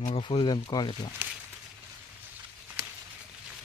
మగ పూలు తెంపుకోవాలి ఇట్లా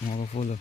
మగ పూలు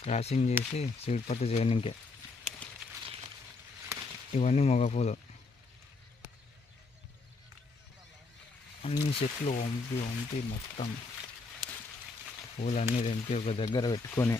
క్రాసింగ్ చేసి సీడ్ పత్తి చేయనికే ఇవన్నీ మగ పూలు అన్ని చెట్లు వంపి వంపి మొత్తం పూలన్నీ తెంపి ఒక దగ్గర పెట్టుకొని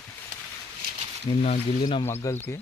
నిన్న గిల్లిన మగ్గలకి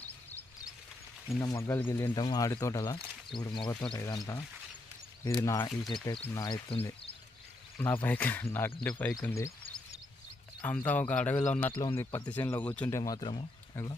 నిన్న మగ్గలు గిల్లింటాము ఆడి తోటల ఇప్పుడు మొగ తోట ఇదంతా ఇది నా ఈ చెట్టు అయితే నా ఎత్తుంది నా పైకి నాకంటే పైకి ఉంది అంతా ఒక అడవిలో ఉన్నట్లు ఉంది. పత్తి చేనులో కూర్చుంటే మాత్రము. ఇగో.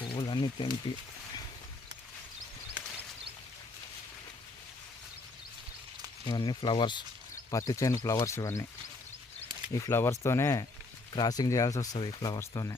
పువ్వులన్నీ తెంపి. ఇవన్నీ ఫ్లవర్స్. పత్తి చేను ఫ్లవర్స్ ఇవన్నీ. ఈ ఫ్లవర్స్తోనే క్రాసింగ్ చేయాల్సి వస్తుంది ఈ ఫ్లవర్స్తోనే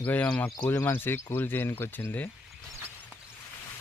ఇక మా కూలి మనిషి కూలి చేయడానికి వచ్చింది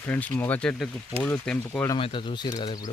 ఫ్రెండ్స్ మొగ చెట్టుకి పూలు తెంపుకోవడం అయితే చూసారు కదా ఇప్పుడు.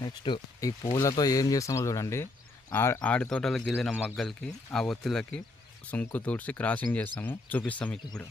నెక్స్ట్ ఈ పూలతో ఏం చేస్తామో చూడండి. ఆ- ఆడి తోటలో గిల్లిన మగ్గలకి ఆ ఒత్తిళ్ళకి సుంకు తూడ్చి క్రాసింగ్ చేస్తాము. చూపిస్తాం మీకు ఇప్పుడు.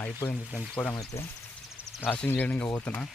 అయిపోయింది తెంపుకోవడం అయితే. క్రాసింగ్ చేయడానికి పోతున్నా.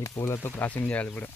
ఈ పూలతో క్రాసింగ్ చేయాలి ఇప్పుడు.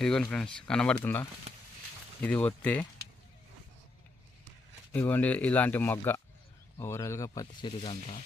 ఇదిగోండి ఫ్రెండ్స్ కనబడుతుందా? ఇది ఒత్తే. ఇదిగోండి ఇలాంటి మొగ్గ. ఓవరాల్గా పత్తి చెట్టుకి అంతా.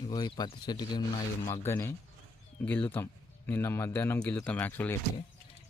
ఇగో ఈ పత్తి చెట్టుకి ఉన్న ఈ మగ్గని గిల్లుతాం. నిన్న మధ్యాహ్నం గిల్లుతాం యాక్చువల్లీ అయితే.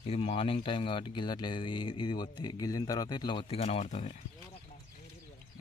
ఇది మార్నింగ్ టైం కాబట్టి గిల్లట్లేదు. ఇది ఇది ఒత్తి గిల్లిన తర్వాత ఇట్లా ఒత్తి కనబడుతుంది.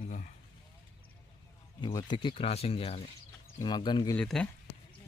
ఇగో ఈ ఒత్తికి క్రాసింగ్ చేయాలి. ఈ మగ్గని గిల్లితే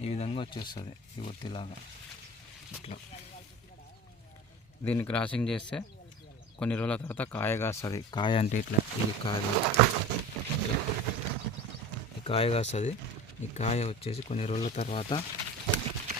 ఈ విధంగా వచ్చేస్తుంది ఈ ఒత్తిలాగా. ఇట్లా. దీన్ని క్రాసింగ్ చేస్తే కొన్ని రోజుల తర్వాత కాయ కాస్తుంది. కాయ అంటే ఇట్లా ఇది కాయ. ఈ కాయ కాస్తుంది. ఈ కాయ వచ్చేసి కొన్ని రోజుల తర్వాత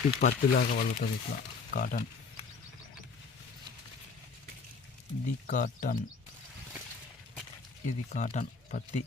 ఈ పత్తిలాగా వలుతుంది ఇట్లా. కాటన్. ఇది కాటన్. ఇది కాటన్ పత్తి.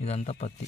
ఇదంతా పత్తి.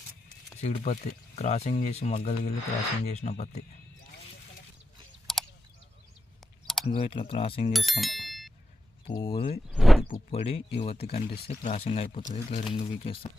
సీడు పత్తి. క్రాసింగ్ చేసి మగ్గలు గిల్లి క్రాసింగ్ చేసిన పత్తి. ఇంకా ఇట్లా క్రాసింగ్ చేస్తాం. పువ్వు పుప్పొడి ఈ ఒత్తి కనిపిస్తే క్రాసింగ్ అయిపోతుంది. ఇట్లా రింగ్ వీకేస్తాం.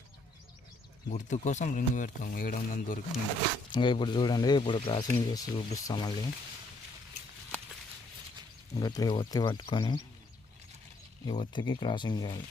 గుర్తు కోసం రింగ్ పెడతాం. ఏడు వందలు దొరికింది ఇంకా ఇప్పుడు చూడండి ఇప్పుడు క్రాసింగ్ చేసి చూపిస్తాం మళ్ళీ. ఇంకా ఇట్లా ఈ ఒత్తి పట్టుకొని ఈ ఒత్తికి క్రాసింగ్ చేయాలి.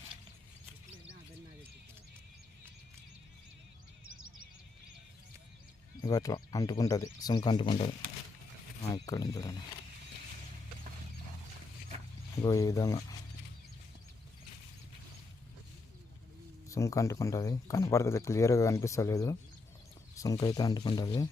ఇక అట్లా అంటుకుంటుంది. సుంక అంటుకుంటుంది. ఇక్కడ చూడండి ఇగో ఈ విధంగా. సుంక అంటుకుంటుంది. కనపడుతుంది క్లియర్గా కనిపిస్తలేదు. సుంక అయితే అంటుకుంటుంది.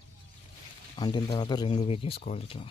అంటిన తర్వాత రింగు పీకేసుకోవాలి ఇట్లా.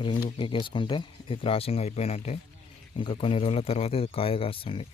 రింగు పీకేసుకుంటే ఇది క్రాసింగ్ అయిపోయినట్టే. ఇంకా కొన్ని రోజుల తర్వాత ఇది కాయ కాస్తుంది.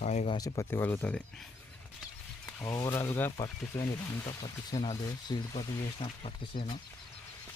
కాయ కాసి పత్తి వలుగుతుంది. ఓవరాల్గా పత్తి చేను ఇదంతా పత్తి చేను అదే. సీడ్ పత్తి చేసిన పత్తి చేను.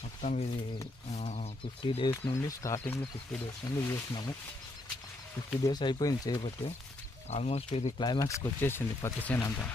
మొత్తం ఇది ఫిఫ్టీ డేస్ నుండి స్టార్టింగ్లో ఫిఫ్టీ డేస్ నుండి చేసినాము ఫిఫ్టీ డేస్ అయిపోయింది చేయబట్టి ఆల్మోస్ట్ ఇది క్లైమాక్స్కి వచ్చేసింది పత్తి చేను అంతా.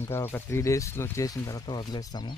ఇంకా ఒక త్రీ డేస్లో చేసిన తర్వాత వదిలేస్తాము.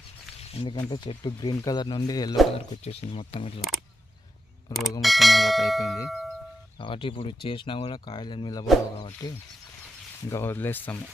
ఎందుకంటే చెట్టు గ్రీన్ కలర్ నుండి ఎల్లో కలర్కి వచ్చేసింది మొత్తం ఇట్లా. రోగం మొత్తం వాళ్ళకి అయిపోయింది. కాబట్టి ఇప్పుడు చేసినా కూడా కాయలు ఏమి నిలబడవు కాబట్టి ఇంకా వదిలేస్తాము.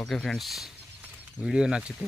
ఓకే ఫ్రెండ్స్ వీడియో నచ్చితే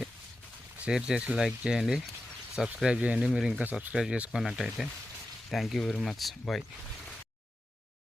షేర్ చేసి లైక్ చేయండి సబ్స్క్రైబ్ చేయండి. మీరు ఇంకా సబ్స్క్రైబ్ చేసుకున్నట్టయితే thank you very much. Bye.